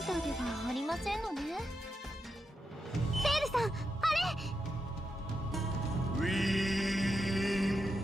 ンターではありませんのね。ペールさんあれ！ウィー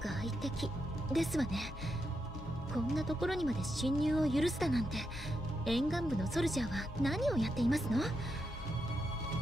外敵ですわね。こんなところにまで侵入を許すだなんて。沿岸部のソルジャーは何をやっていますの？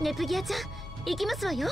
ネプギアちゃん行きますわよ。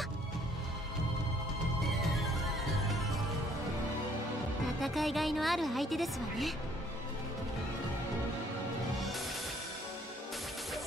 戦いがいのある相手ですわね。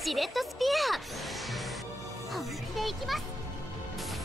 シレットスピア。本気でいきます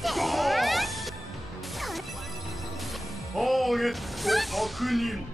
ターゲット確認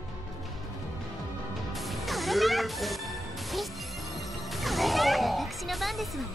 私の番ですわね。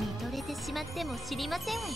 見とれてしまっても知りませんわよ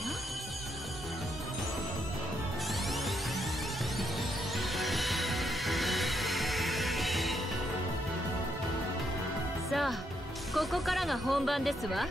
さあここからが本番ですわ。やテ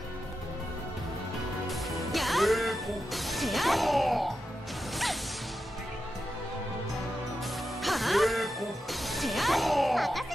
アはあ任せて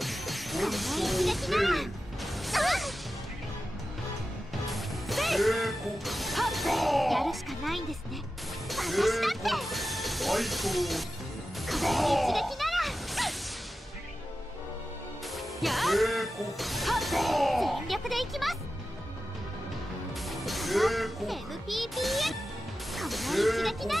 の一撃なら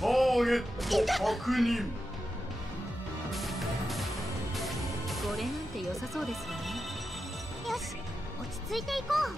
ターゲット確認これなんて良さそうですわねよし落ち着いていこう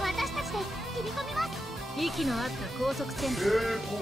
私たちで切り込みます息の合った高速戦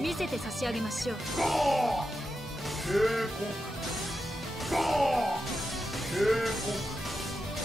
見せて差し上げましょう警告警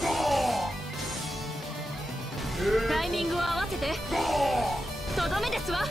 告タイミングを合わせて。とどめですわ。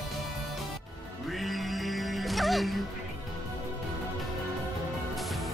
ウィーン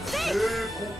警告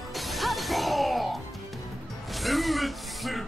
全滅する。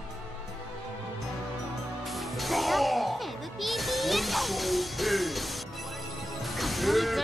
MPPS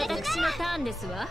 私のターンですわ。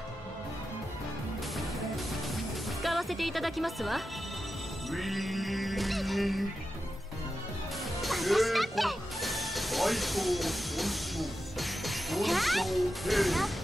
使わせていただきますわ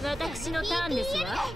私のターンですわ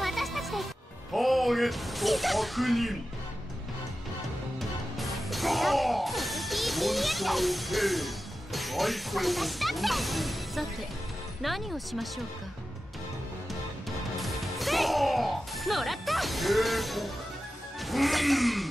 私たちでターゲット確認ああ MPPS 尊重愛想尊さて何をしましょうかもらった警告うん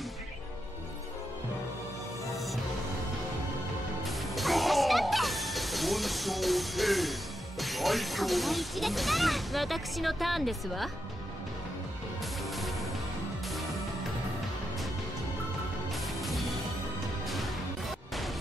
ターンですわ。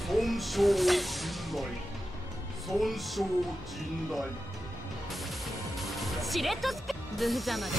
損傷甚大損傷甚大シレットスピ無様で。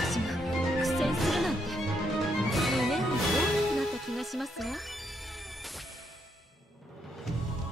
私が苦戦するなんて。胸が大きくなった気がしますわ。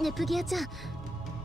ネプギアちゃん。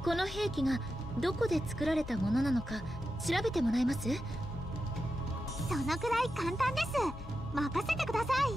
この兵器がどこで作られたものなのか調べてもらえます？そのくらい簡単です。任せてください。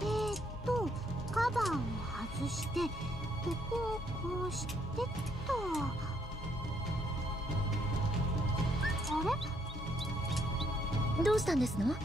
えー、っとカバーを外してここをこうしてっと。あれ？どうしたんですの？こ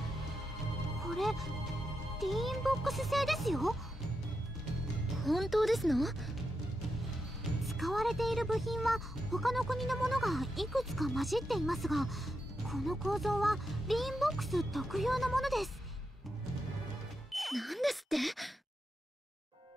れティーンボックス製ですよ。本当ですの？使われている部品は他の国のものがいくつか混じっていますがこの構造はリーンボックス特有のものです。なんですって？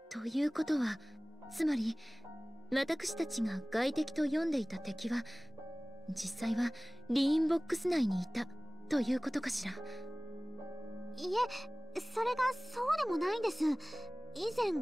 ということはつまり私たちが外敵と読んでいた敵は実際はリーンボックス内にいたということかしら？いえそれがそうでもないんです。以前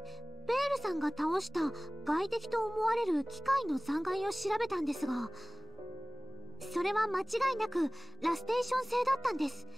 ベールさんが倒した外敵と思われる機械の残骸を調べたんですがそれは間違いなくラステーション製だったんです。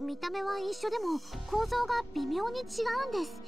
見た目は一緒でも構造が微妙に違うんです。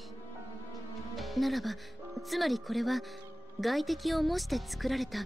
ならばつまりこれは外敵を模して作られた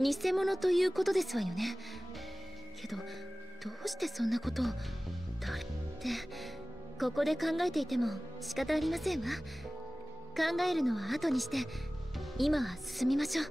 偽物ということですわよね。けどどうしてそんなことを？誰ってここで考えていても仕方ありませんわ。考えるのは後にして今は進みましょう。ゲ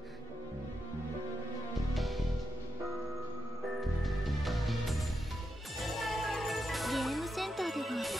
ームセンターではさ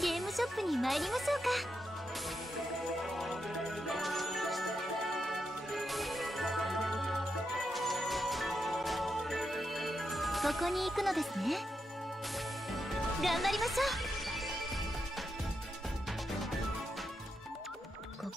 てゲームショップに参りましょうか。ここに行くのですね。頑張りましょこ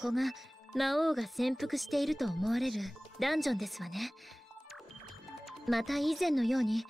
こが魔王が潜伏していると思われるダンジョンですわね。また以前のように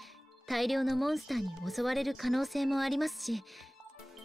大量のモンスターに襲われる可能性もありますし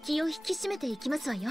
気を引き締めていきますわよ。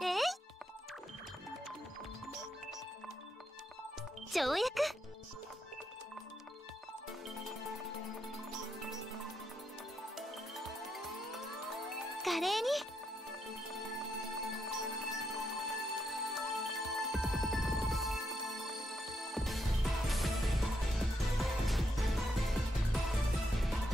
えい。跳躍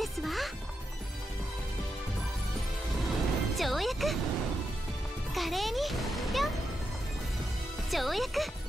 ですわ。条約華麗に。ぴょん。条約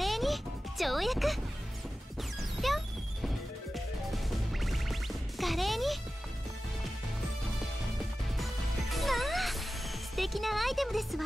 華麗に跳躍ぴょん華麗にまあ素敵なアイテムですわ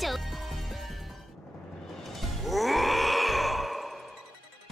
ちょ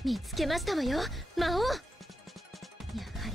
見つけましたわよ。魔王。やはり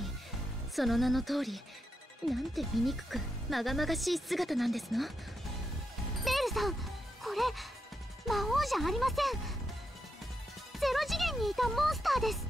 その名の通りなんて醜くまがまがしい姿なんですの？メールさんこれ魔王じゃありません。ゼロ次元にいたモンスターです。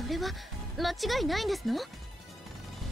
それは間違いないんですの？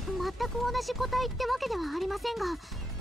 全く同じ個体ってわけではありませんが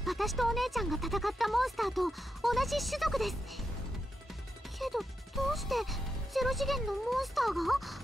私とお姉ちゃんが戦ったモンスターと同じ種族です。けどどうしてゼロ次元のモンスターが？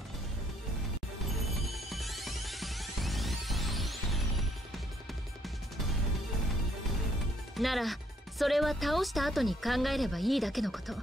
ならそれは倒した後に考えればいいだけのこと。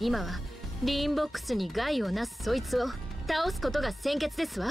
今はリーンボックスに害をなすそいつを倒すことが先決ですわ。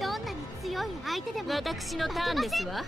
どんなに強い相手でも。私のターンですわ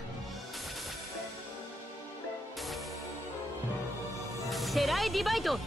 テライディバイト。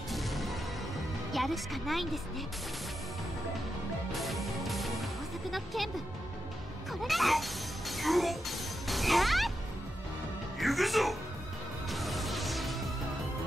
やるしかないんですね。工作の剣舞。これなら行くぞ。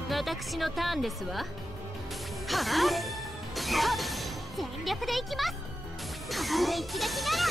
私のターンですわ。は全力でいきます。この一撃なら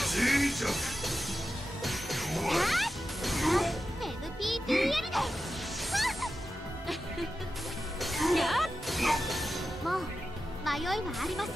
りません。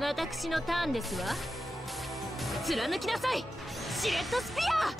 私のターンですわ。貫きなさい。シレットスピア。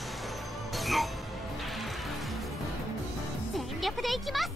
全力でいきます。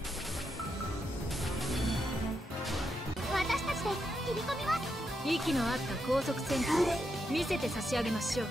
私たちで切り込みます。息の合った高速戦闘見せて差し上げましょう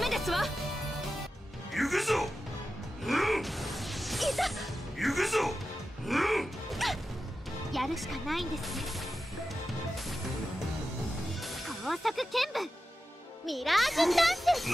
とどめですわ。行くぞ。うん。行くぞ。うん。やるしかないんですね。高速剣舞。ミラージュダンス。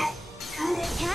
キャ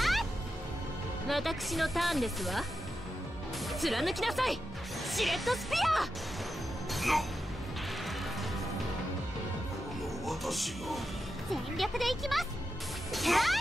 私のターンですわ。貫きなさい。シレットスピア。この私が。ー全力でいきます。キャこ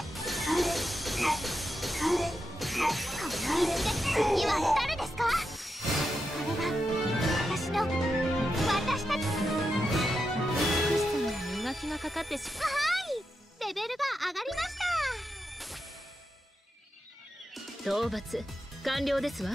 これが私の。私たち美しさに磨きがかかってしはいレベルが上がりました討伐完了ですわ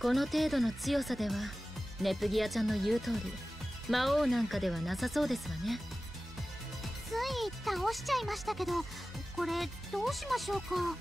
この。程度の。強さではネプギアちゃんの。言う通り魔王なんかではなさそうですわねい倒しちゃいましたけどこれどうしましょうか？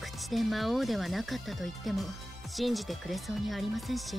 口で魔王ではなかったと言っても信じてくれそうにありませんし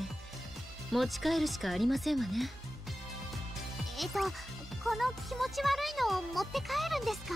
持ち帰るしかありませんわね。えっとこの気持ち悪いのを持って帰るんですか？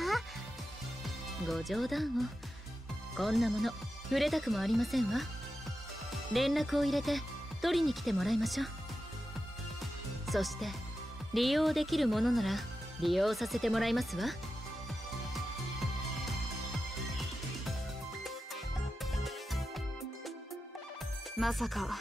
ご冗談を。こんなもの触れたくもありませんわ。連絡を入れて取りに来てもらいましょう。そして利用できるものなら利用させてもらいますわ。まさか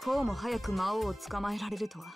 こうも早く魔王を捕まえられるとは。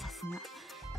さすが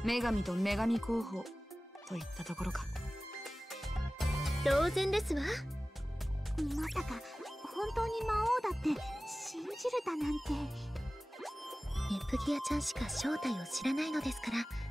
女神と女神候補といったところか。当然ですわ。まさか本当に魔王だって信じるだなんて。ネプギアちゃんしか正体を知らないのですから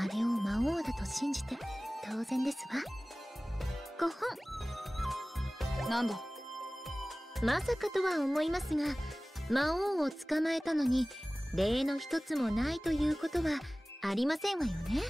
あれを魔王だと信じて当然ですわ。5本。なんだ？まさかとは思いますが魔王を捕まえたのに例の一つもないということはありませんわよね。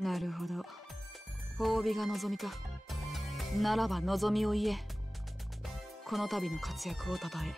なるほど。褒美が望みか。ならば望みを言え。この度の活躍をたたえ。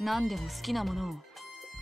何でも好きなものを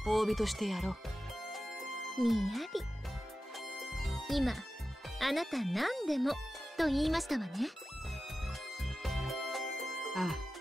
褒美としてやろうにやり。今あなた何でもと言いましたわね。ああ。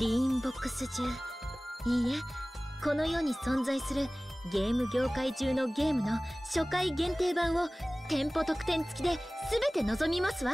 リーンボックス中いいえこの世に存在するゲーム業界中のゲームの初回限定版を店舗特典付きで全て望みますわ。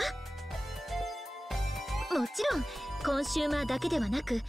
もちろんコンシューマーだけではなく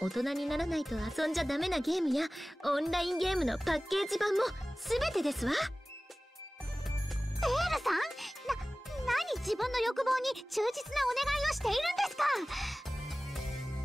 大人にならないと遊んじゃダメなゲームやオンラインゲームのパッケージ版も全てですわ。ペールさんな何自分の欲望に忠実なお願いをしているんです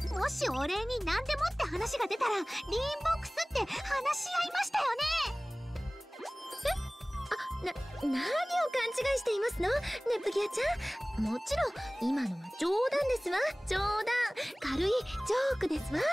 か？もしお礼に何でもって話が出たらリーンボックスって話し合いましたよね。な何を勘違いしていますの？ネプギアちゃん。もちろん今のは冗談ですわ。冗談。軽いジョークですわ。ジ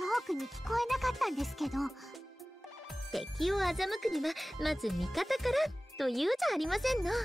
ョークに聞こえなかったんですけど。敵を欺くにはまず味方からというじゃありませんの。こ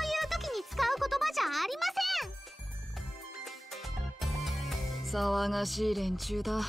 ういう時に使う言葉じゃありません。騒がしい連中だ。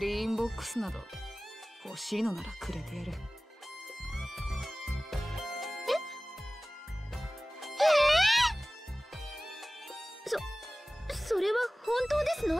リーンボックスなど欲しいのならくれてやる。え？え？ー、そそれは本当です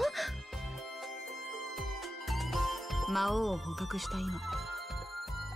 の？魔王を捕獲した今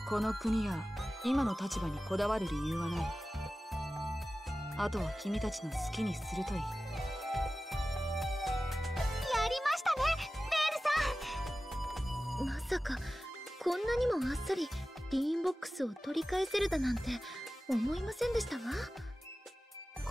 この国や今の立場にこだわる理由はない。あとは君たちの好きにするといいにもあっさりリーンボックスを取り返せるだなんて思いませんでしたわ。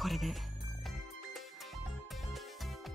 これで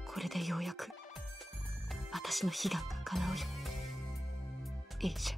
これでようやく私の悲願が叶うよ。エスーシャ。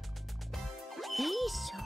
エスーシャ？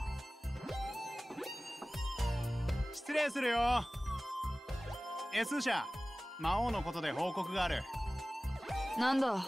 失礼するよ。S 社魔王のことで報告がある。なんだ？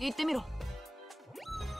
言ってみろ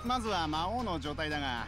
まずは魔王の状態だが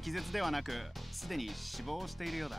気絶ではなくすでに死亡しているようだ。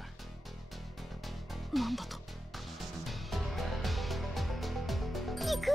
なんだと？行く。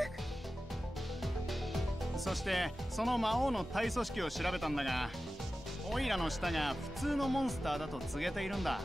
そしてその魔王の体組織を調べたんだがオイラの舌が普通のモンスターだと告げているんだ。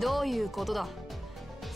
どういうことだ？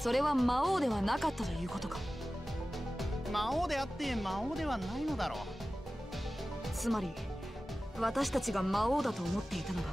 それは魔王ではなかったということか。魔王であって魔王ではないのだろうつまり私たちが魔王だと思っていたのが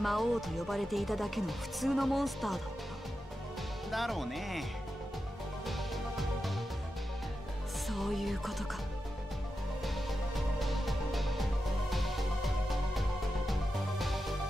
魔王と呼ばれていただけの普通のモンスターだった。だろうね。そういうことか。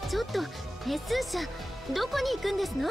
ちょっと S 社どこに行くんですの？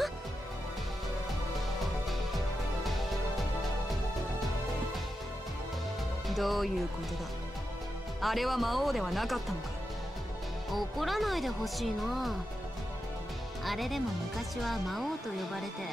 どういうことだ？あれは魔王ではなかったのか。怒らないでほしいな。あれでも昔は魔王と呼ばれて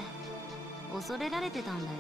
恐れられてたんだよ。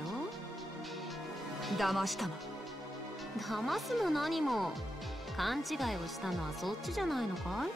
騙したな騙すも何も。勘違いをしたのはそっちじゃないのかい？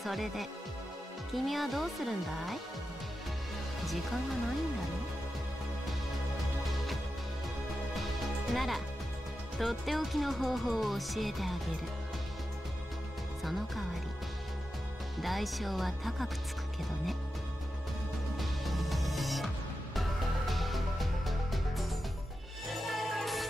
それで君はどうするんだい？時間がないんだろならとっておきの方法を教えてあげる。その代わり代償は高くつくけどね。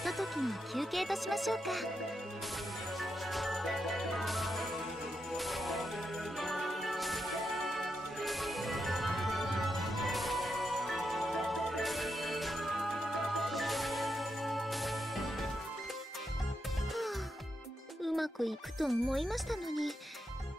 ひとときの休憩としましょうか。ましたのに。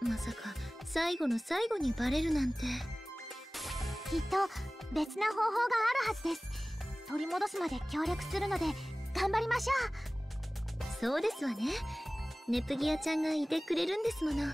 まさか最後の最後にバレるなんて。きっと別な方法があるはずです。取り戻すまで協力するので頑張りましょう。そうですわね。ネプギアちゃんがいてくれるんですもの。きっ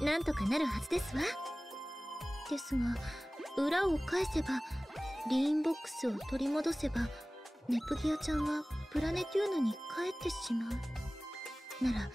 となんとかなるはずですわ。ですが裏を返せばリーンボックスを取り戻せばネプギアちゃんはプラネテューヌに帰ってしまう。なら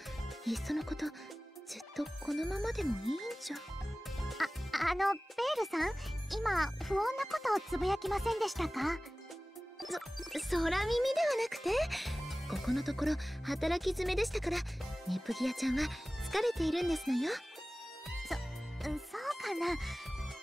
いっそのことずっとこのままでもいいんじゃ。ああのベールさん今不穏なことをつぶやきませんでしたか？そ空耳ではなくてここのところ働き詰めでしたからネプギアちゃんは疲れているんですのよ。そそうかな。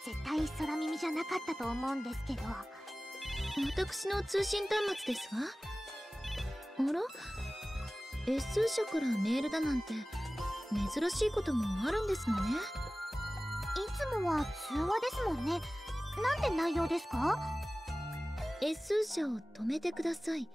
絶対空耳じゃなかったと思うんですけど。私の通信端末ですわ。あら？S 社からメールだなんて珍しいこともあるんですのね。いつもは通話ですもんね。なんて内容ですか？S 社を止めてください。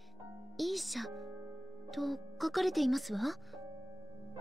E 社。と書かれていますわ。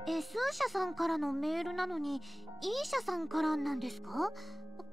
S 社さんからのメールなのに E 社さんからなんですか？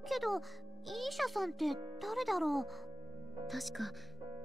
けど E 社さんって誰だろう？確か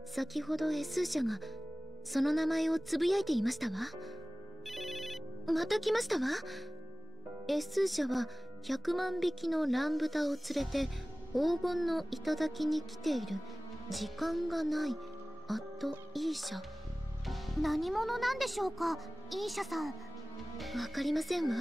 先ほど S 社がその名前をつぶやいていましたわ。また来ましたわ。S 社は100万匹のランブタを連れて黄金の頂に来ている。時間がない。アット E 社。何者なんでしょうか？E 社さん。わかりませんわ。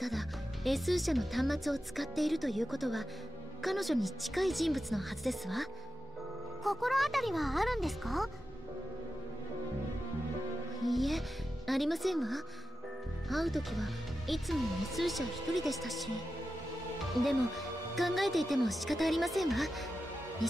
ただ S 社の端末を使っているということは彼女に近い人物のはずですわ。心当たりはあるんですか？いいえありませんわ。会う時はいつも S 社一人でしたし。でも考えていても仕方ありませんわ。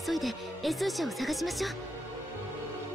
急いで S 社を探しましょう。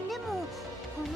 でもこの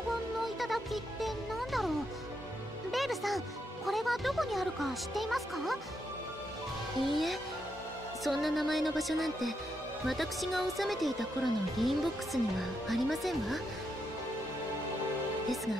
黄金の頂って何だろう。ベールさんこれがどこにあるか知っていますか？いいえそんな名前の場所なんて私が治めていた頃のリーンボックスにはありませんわですが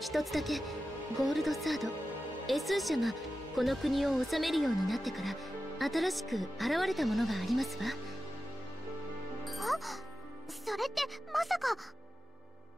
一つだけゴールドサード S 社がこの国を治めるようになってから新しく現れたものがありますわ。あそれってまさか。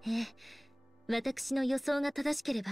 ええ私の予想が正しければ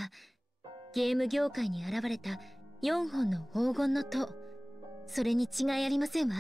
ゲーム業界に現れた4本の黄金の塔それに違いありませんわ